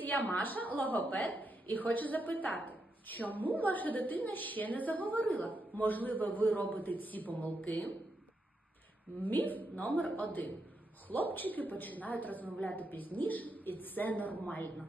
Привіт, я Маша, логопед, і хочу запитати, чому ваша дитина ще не заговорила? Можливо, ви робите ці помилки? Міф номер один. Хлопчики починають розмовляти пізніше, і це нормально.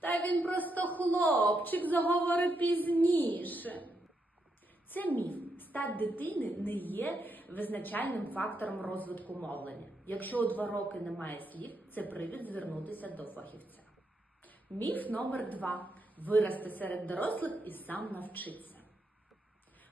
Та він просто хлопчик заговорить пізніше. Це міф. Стать дитини не є визначальним фактором розвитку мовлення. Якщо у два роки немає слів, це привід звернутися до фахівця. Міф номер два. Виросте серед дорослих і сам навчиться.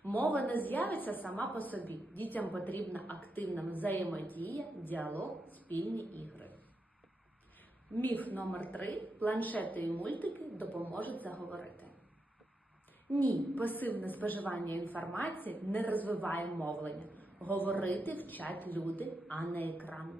Мова не з'явиться сама по собі. Дітям потрібна активна взаємодія, діалог, спільні ігри. Міф номер три. Планшети і мультики допоможуть заговорити. Ні, пасивне споживання інформації не розвиває мовлення. Говорити вчать люди, а не екран.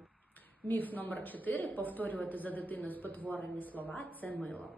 Міф номер 4 повторювати за дитиною спотворені слова це мило.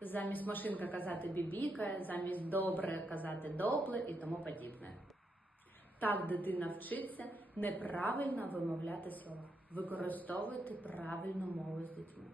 Замість машинка казати бібікає, замість добре казати допле і тому подібне. Так дитина вчиться неправильно вимовляти слова. Використовуйте правильну мову з дітьми.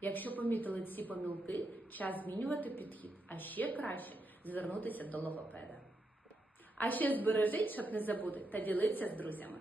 Якщо помітили ці помилки, час змінювати підхід, а ще краще звернутися до логопеда. А ще збережіть, щоб не забути, та ділитися з друзями.